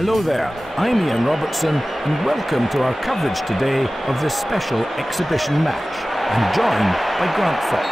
Hello there, I'm Ian Robertson and welcome to our coverage today of this special exhibition match. I'm joined by Grant Fox.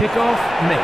Kick-off made.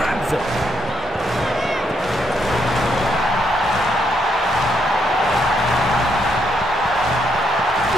Grabs.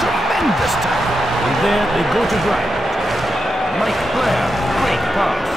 Tremendous tackle. And there they go to ground. Mike Blair, great pass.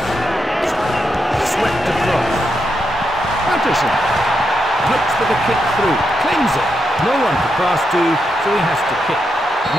For the kick through, claims it. No one to pass to, so he has to kick.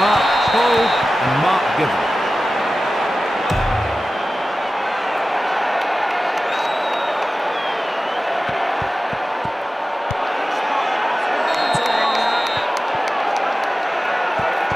Mark hold and Mark given.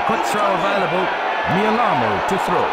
Quick throw available. Mealamu to throw.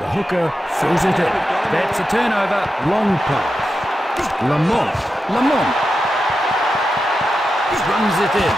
The hooker throws it in. That's a turnover. Long pass. Lamont. Lamont. Runs it in.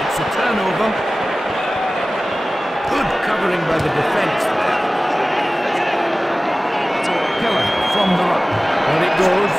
It's a turnover. Good covering by the defence. Kelleher from the ruck. There it goes.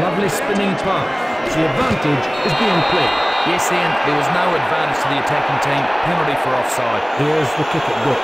Lovely spinning pass. The advantage is being played. Yes, Ian, there was no advantage to the attacking team. Penalty for offside. Here's the kick at goal.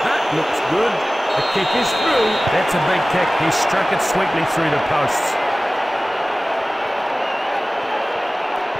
That looks good. The kick is through. That's a big kick. He struck it sweetly through the posts.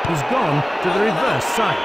He's gone to the reverse side.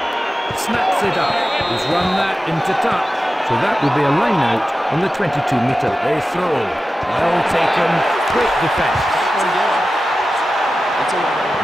Snaps it up. He's run that into touch. So that will be a line out on the 22 metre. They throw. Well taken. Great defence.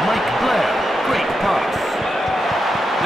Mike Blair. Great pass.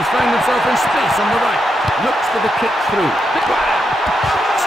He's found himself in space on the right. Looks for the kick through.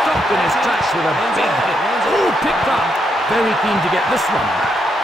Stopped in his tracks with a big hit. Oh, picked up. Very keen to get this one.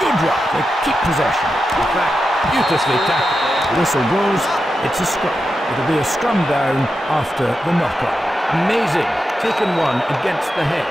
Good work. They keep possession. In fact, beautifully tackled. The whistle goes. It's a scrum. It'll be a scrum down after the knock-on. Amazing. Taken one against the head.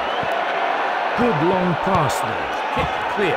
Good long pass there. Kick clear.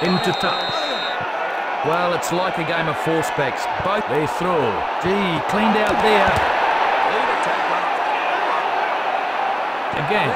Into touch. Well, it's like a game of four specs. Both They throw. Gee, cleaned out there. Again,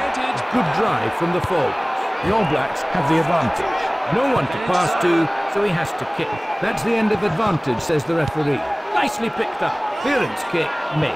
good drive from the forwards. The All Blacks have the advantage. No one to pass to, so he has to kick. That's the end of advantage, says the referee. Nicely picked up. Clearance kick made.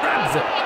Grabs it.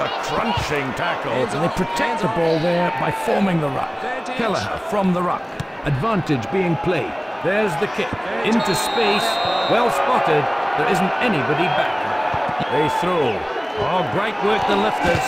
A crunching tackle. And they protect the ball there by forming the ruck. Kelleher from the ruck. Advantage being played. There's the kick. Into space. Well spotted. There isn't anybody back. They throw. Oh, great work, the lifters.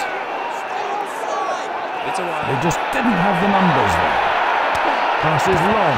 They just didn't have the numbers there. Pass is long.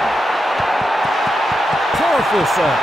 Powerful serve.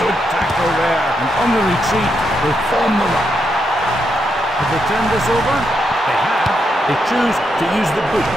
Good tackle there. And on the retreat, they form the ruck. Have they turned this over? They have. They choose to use the boot.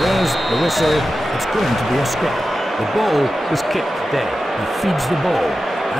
There's the whistle. It's going to be a scrum. The ball is kicked dead. He feeds the ball.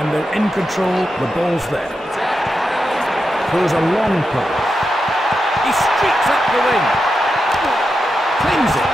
And they're in control. The ball's there. Throws a long pass. He streaks up the wing. Cleans it.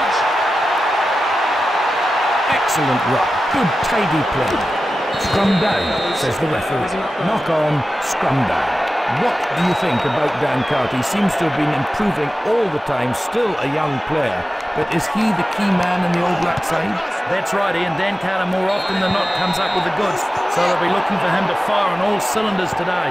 Excellent run. Good tidy play. Scrum down, says the referee. Knock on, scrum down. What do you think about Dan Carter? He seems to have been improving all the time, still a young player. But is he the key man in the All Black side? Eh? That's right, Ian. Dan Carter more often than not comes up with the goods, so they'll be looking for him to fire on all cylinders today.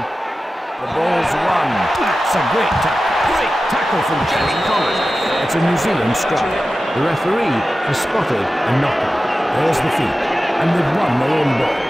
The ball's run. That's a great tackle. Great tackle from Jack Collins. It's a New Zealand scrum. The referee has spotted a knockout. There's the feed. And they've won their own ball.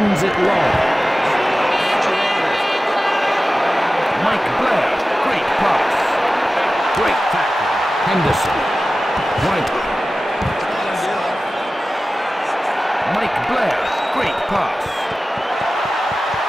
Spins it long. Mike Blair. Great pass. Great tackle. Henderson. White. Mike Blair. Great pass.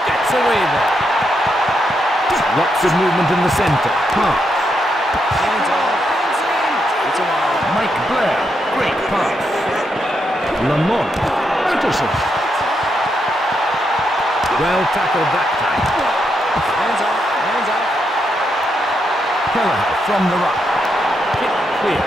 Gets away there. Lots of movement in the centre. Pass. Mike Blair. Great pass. Lamont. Paterson. Well tackled that time. Hands up, hands up. Kelleher from the ruck. Kick clear.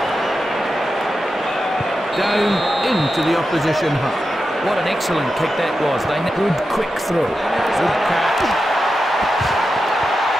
Down into the opposition half. What an excellent kick that was. They Good quick throw. Good catch.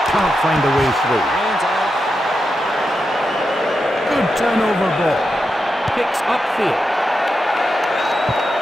Can't find a way through. Hands up. Good turnover ball. Kicks upfield.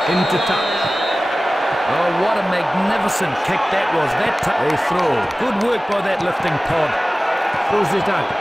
Into touch. Oh, what a magnificent kick that was. That They throw. good work by that lifting pod. Throws it out.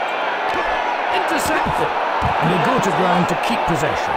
Intercepted. And they go to ground to keep possession.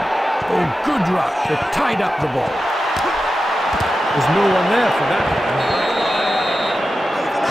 Oh, good ruck. They tied up the ball. There's no one there for that.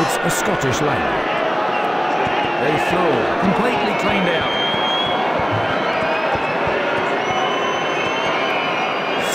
It's a Scottish line. They throw. Completely cleaned out.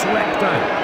Swept out.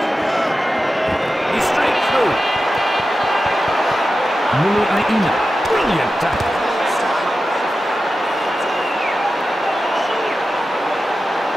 Muliaina. Brilliant tackle.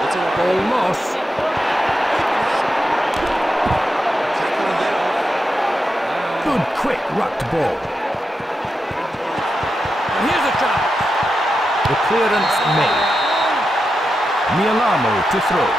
It's a Ball loss. Good quick rucked ball. And here's a chance. The clearance made. Mealamu to throw.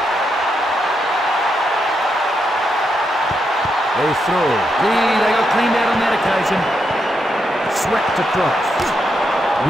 They throw. Gee, they got cleaned out on that occasion. Swept across.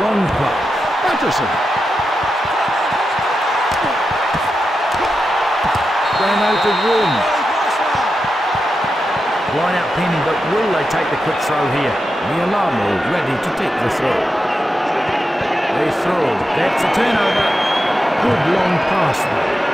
Long pass. Paterson. Ran out of room. Line out pending, but will they take the quick throw here? The Mealamu ready to take the throw. They throw. That's a turnover. Good long pass there.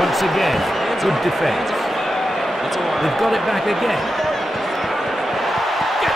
Once again, good defence. They've got it back again.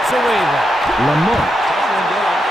Gets away. Lamont. And get off.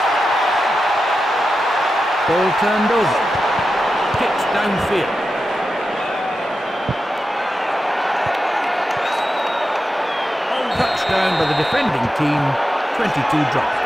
Ball turned over. Kicked downfield. Touchdown by the defending team. 22 dropped.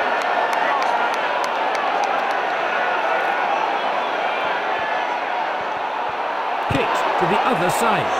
Kicked to the other side.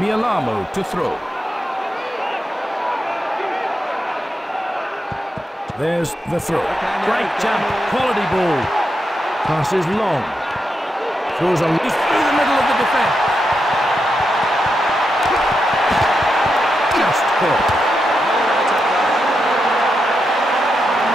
Mealamu to throw. There's the throw. Great jump. Quality ball. Pass is long. Throws a... He's through the middle of the defence. Just caught.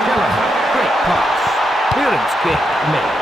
Kelleher, great pass. Clearance kick made.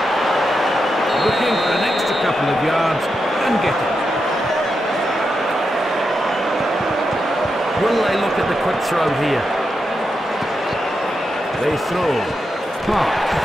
Looking for an extra couple of yards and getting it. Will they look at the quick throw here? They throw. Pass.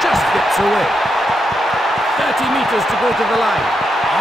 Just gets away. 30 metres to go to the line.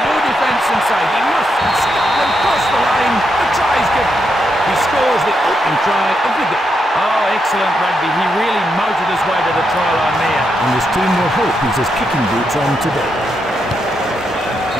No defence inside. He must stop them cross the line. The try's given. He scores the opening try of the game. Oh, excellent rugby. He really motored his way to the try line there. And his team will hope he's his kicking boots on today.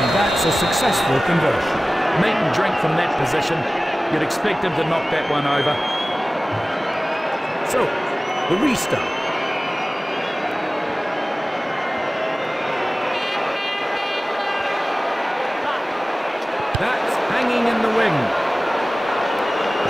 And that's a successful conversion. Meat and drink from that position. You'd expect him to knock that one over. So, the restart. That's hanging in the wing.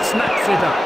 Snaps it up.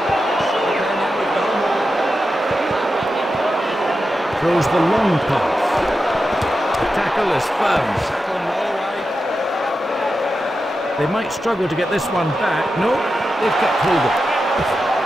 Throws the long pass. The tackle is firm. They might struggle to get this one back. No, they've kept hold of.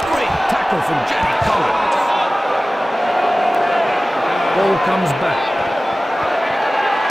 Great tackle from Jerry Collins. Ball comes back.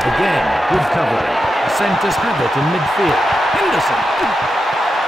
Again, good covering. The centres have it in midfield. Henderson.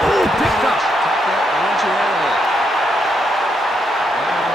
Oh, picked up.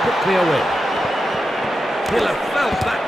Quickly away. He'll have felt that.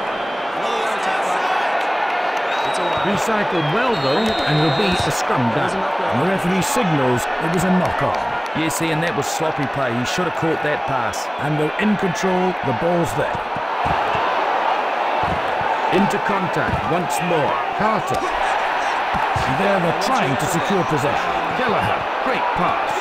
Recycled well though, and will be a scrum down. And the referee signals it was a knock-on. Yes, Ian, that was sloppy play. He should have caught that pass. and they're in control. The ball's there. Into contact once more. Carter. There they're trying to secure possession. Gallagher, great pass.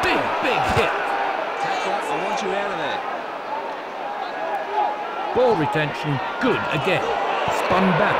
Big, big hit. I want you out of there. Ball retention, good again. Spun back.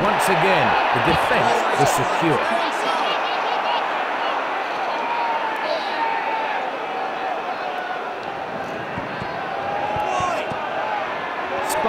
Once again, the defence was secure.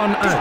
Spun out.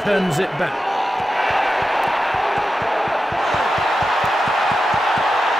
Turns it back.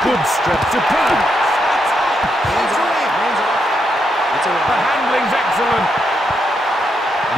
Good strip. It's a The handling's excellent.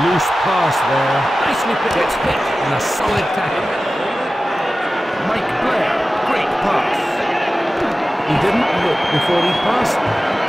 Loose pass there. Nicely picked. Gets hit in a solid tackle. Mike Blair, great pass. He didn't look before he passed.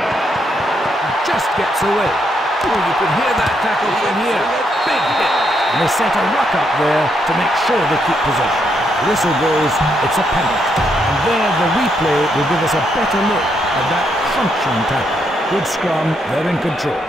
Gets away. Oh, you could hear that tackle from here. Big hit. And they set a ruck up there to make sure they keep possession. Whistle goes, it's a penalty. And there the replay will give us a better look at that crunching tackle. Good scrum, they're in control.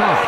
Pass.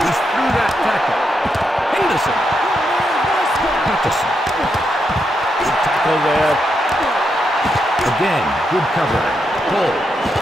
He's through that tackle. Henderson. Paterson. Good tackle there. Again, good covering. Paul.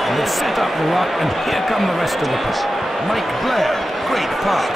And they set up the ruck, and here come the rest of the pass. Mike Blair. Great pass.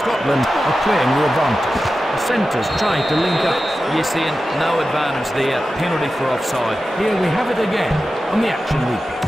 Scotland are playing the advantage. The centres trying to link up. Yes, Ian, no advantage there. Penalty for offside. Here we have it again on the action replay.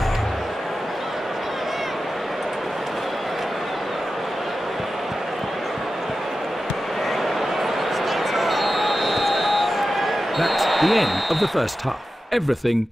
That's the end of the first half. Everything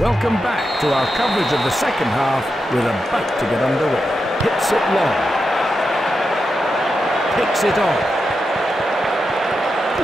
Welcome back to our coverage of the second half. We're about to get underway. Hits it long. Picks it on.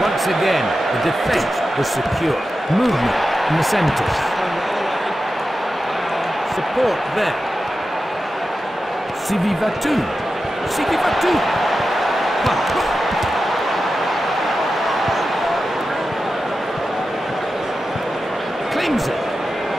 Once again, the defence was secure. Movement in the centre. Support there. Sivivatu. Sivivatu. Claims it.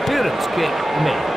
Clearance kick made.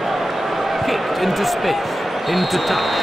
Kicked into space. Into touch.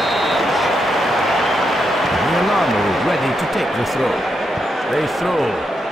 Mealamu ready to take the throw. They throw.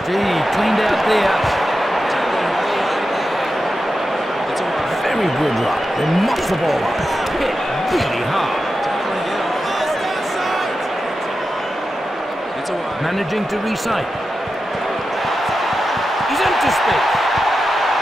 Gee, cleaned out there. Very good luck. They mop the ball up. Hit really hard. Managing to recycle. He's into space.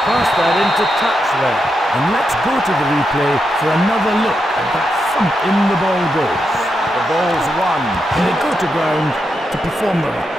Pass that into touch there. And let's go to the replay for another look at that thump in the ball goes. The ball's won. And they go to ground to perform the run.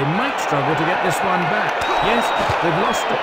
They might struggle to get this one back. Yes, they've lost it.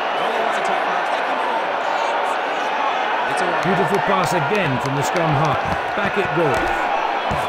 Beautiful pass again from the scrum half. Back it goes.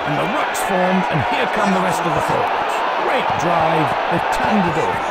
And the ruck's formed, and here come the rest of the forwards. Great drive. They've turned it over.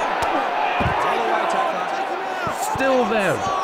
Still there.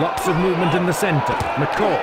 Lots of movement in the centre. McCaw.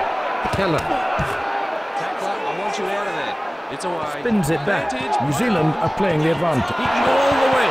Kelleher. I want you out of there. It's a wide. Spins it back. New Zealand are playing the advantage. He can go all the way.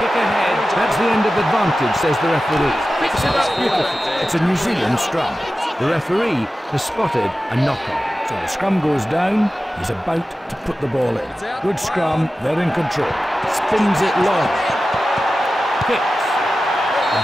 Kick ahead. That's the end of advantage, says the referee. Picks it up beautifully. It's a New Zealand scrum. The referee has spotted a knock-on. So the scrum goes down. He's about to put the ball in. Good scrum. They're in control. Spins it long.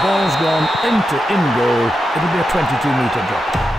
Ball's gone into in goal. It'll be a 22-metre drop.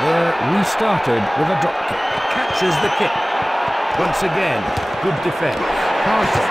They're restarted with a drop kick. Catches the kick. Once again, good defence. Carter.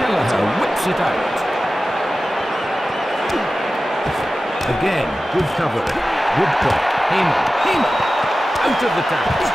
Kelleher whips it out. Again, good covering. Play. Heyman. Heyman. Out of the tackle.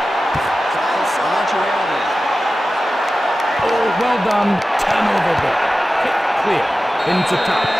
Oh, well done. Turnover ball. Kick clear. Into touch.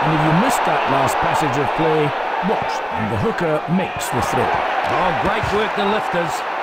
And if you missed that last passage of play, watch. And the hooker makes the throw. Oh, great work, the lifters.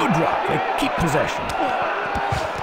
Good ruck. They keep possession.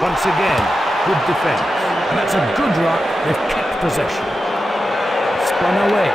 Once again, good defence. And that's a good ruck. They've kept possession. Spun away.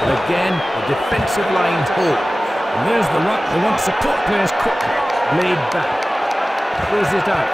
But again, the defensive line holds. And there's the ruck. They want support players quickly. Laid back. Throws it out.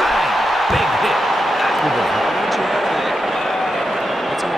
Bang! Big hit. That would have wide.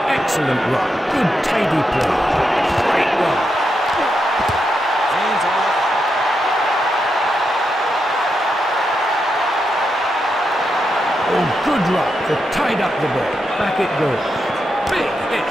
Excellent run. Good tidy play. Great run. Hands off. Oh, They tied up the ball. Back it goes. Big hit.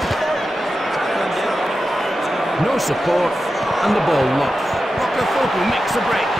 No support. And the ball lost. Rokocoko makes a break.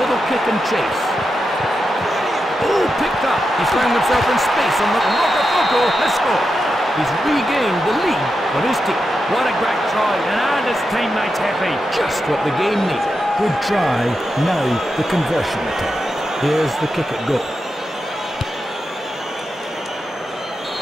Little kick and chase. Oh, picked up. He's found himself in space on the... and Rokocoko has scored. He's regained the lead for his team. What a great try, and aren't his teammates happy? Just what the game needed. Good try. Now the conversion attempt. Here's the kick at goal.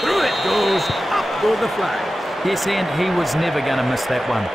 Through it goes. Go the flags. Yes, and he was never going to miss that one.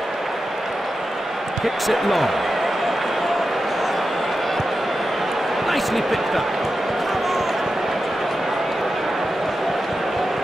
Kicks it long. Nicely picked up.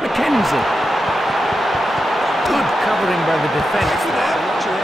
McKenzie. Good covering by the defence there. Don't you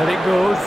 have it? Goes.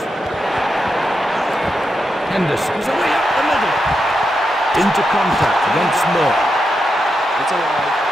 Henderson's away up the middle. Into contact once more. It's a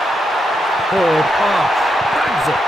Oh, pass. Grabs it.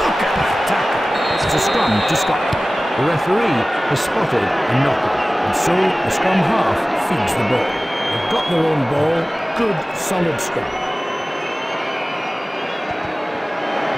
Look at that tackle. It's a scrum to Scotland. The referee has spotted a knocker, and so the scrum half feeds the ball. They've got their own ball. Good, solid scrum.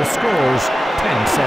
The score's 10-7.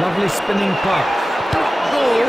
Lovely spinning pass. Goal.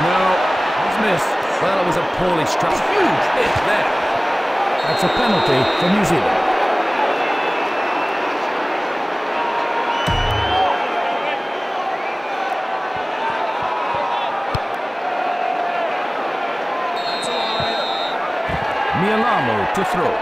No, it's missed. Well, it was a poorly struck. Huge hit there. That's a penalty for New Zealand. Mealamu to throw.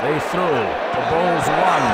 They throw. The ball's won.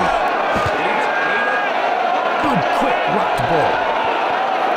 Good quick rucked ball.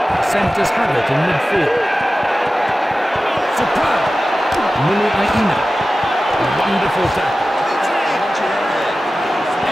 The centres have it in midfield. Superb. Aina. A wonderful tackle.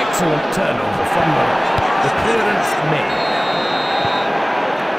Excellent turnover from the, the clearance made.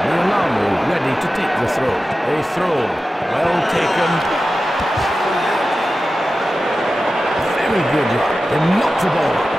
Mealamu ready to take the throw. A throw. Well taken. Very good run. They knock the ball up.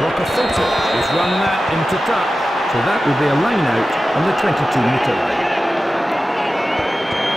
Rokocoko has run that into touch. So that will be a line out on the 22 metre line.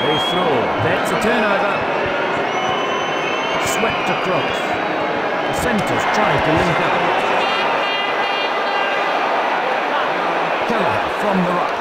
They throw. That's a turnover. Swept across. The centres try to link up. Kelleher from the right.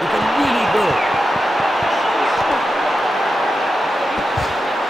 He can really go.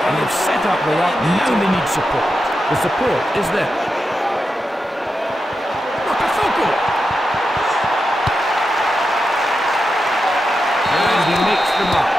And they've set up the ruck. Now they need support. The support is there. Rokocoko. And he makes the mark.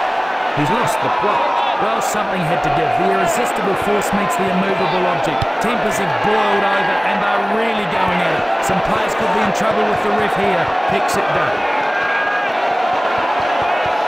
He's lost the plot. Well, something had to give. The irresistible force meets the immovable object. Tempers have boiled over and they're really going at it. Some players could be in trouble with the ref here. Picks it down.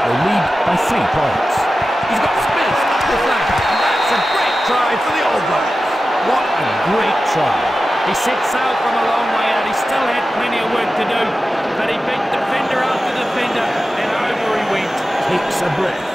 They lead by three points. He's got space up the flank, and that's a great try for the All Blacks. What a great try. He set sail from a long way out. He still had plenty of work to do, but he beat defender after defender and over he went. Takes a breath.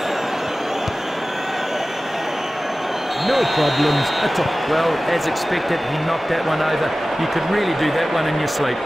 No problems at all. Well, as expected, he knocked that one over. You could really do that one in your sleep.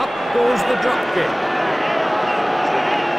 Up goes the drop kick.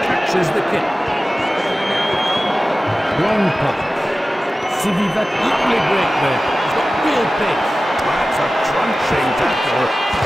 Catches the kick. Long pass. Sivivat lovely break there. He's got real pace. That's a crunching tackle.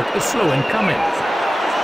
The is slow in coming.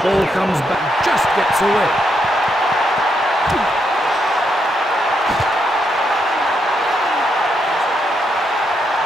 Ball comes back, just gets away.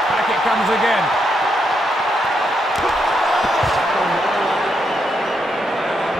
Back it comes again.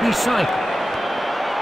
Recycle.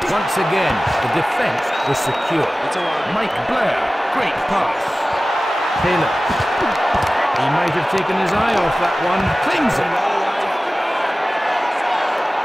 Once again, the defence was secure. It's a wide. Mike Blair, great pass. Taylor. He might have taken his eye off that one. Claims it.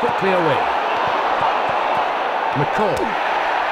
Quickly away. McCaw.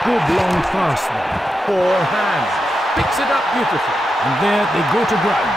Good long pass there. Poor hand. Picks it up beautifully. And there they go to ground.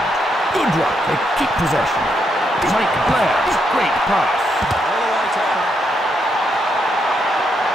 Good run. They keep possession. Mike Blair. Great pass. The.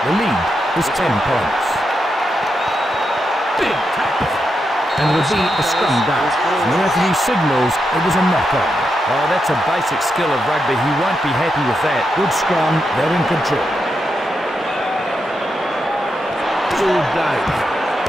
The lead is 10 points. Big tackle. And will be a scrum down. And the referee signals it was a knock-on. Oh, that's a basic skill of rugby. He won't be happy with that. Good scrum. They're in control. Pulled down.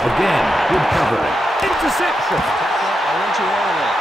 Again, good covering. Interception. I want you out of there.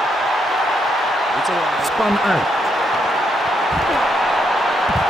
It's a wide. Spun out.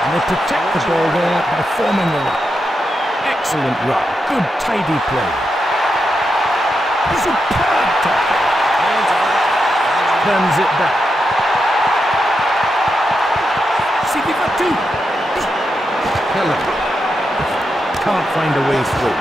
And they protect the ball there by forming the run. Excellent run. Good tidy play. Superb tackle. Hands it. Back. Got two. Kelleher. Can't find a way through.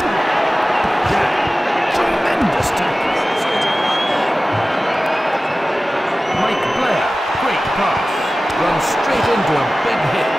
Tremendous tackle. Mike Blair. Great pass. Runs straight into a big hit.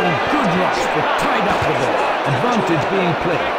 Oh, good rush, but tied up the ball. Advantage being played.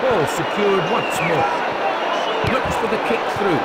Ball secured once more. Looks for the kick through.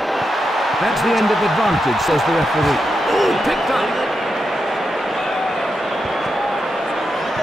That's the end of advantage, says the referee. Oh, picked up.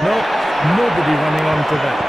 No, nobody running onto that.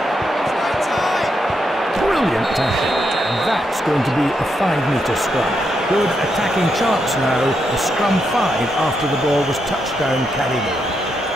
Brilliant tackle. And that's going to be a five-metre scrum. Good attacking chance now. The scrum five after the ball was touched down, carried on.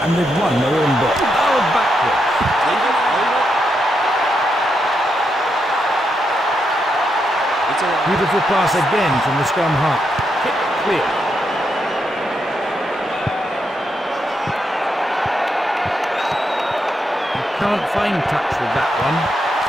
And they've won their own ball. Oh, backwards. Leave it. Leave it. It's a wide. Beautiful pass again from the scrum half. Kick clear. Can't find touch with that one.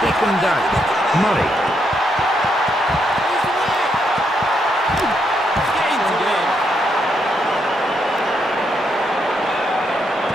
Taken down. Murray.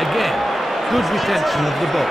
Again, good retention of the ball.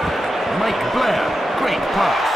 Mike Blair, great pass.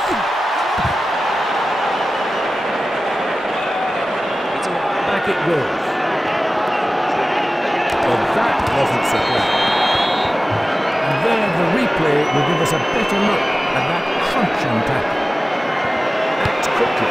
It's a wide. Back it goes. Well, that wasn't so bad. And there the replay will give us a better look at that crunching tackle. Acts quickly.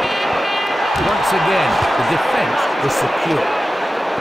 Once again, the defence is secure.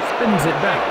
Spins it back.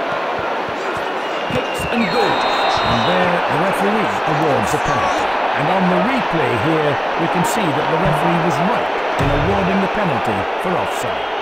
Kicks and goes. And there the referee awards a penalty. And on the replay here, we can see that the referee was right in awarding the penalty for offside.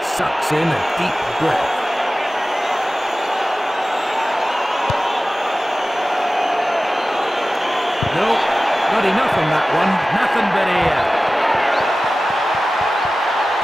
He sucks in a deep breath. No, not enough on that one. Nothing but air.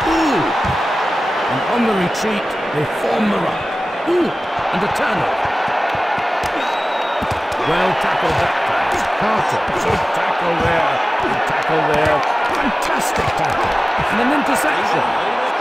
Ooh! And on the retreat, they form the run. Ooh! And a turnover. Well tackled that time. Carter. Good tackle there. Good tackle there. Fantastic tackle. And an interception.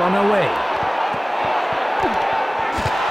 Spun away.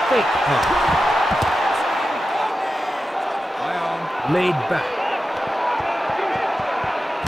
Fake pass. Laid back.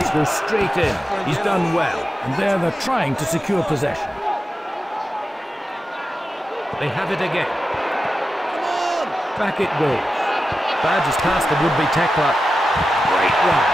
He goes straight in. He's done well. And there they're trying to secure possession. They have it again. Back it goes. Badge is past the would-be tackler. Great run.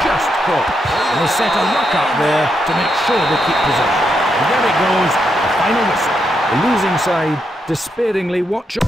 Just caught. And they set a ruck up there to make sure they keep possession. And there it goes, the final whistle. The losing side despairingly watch.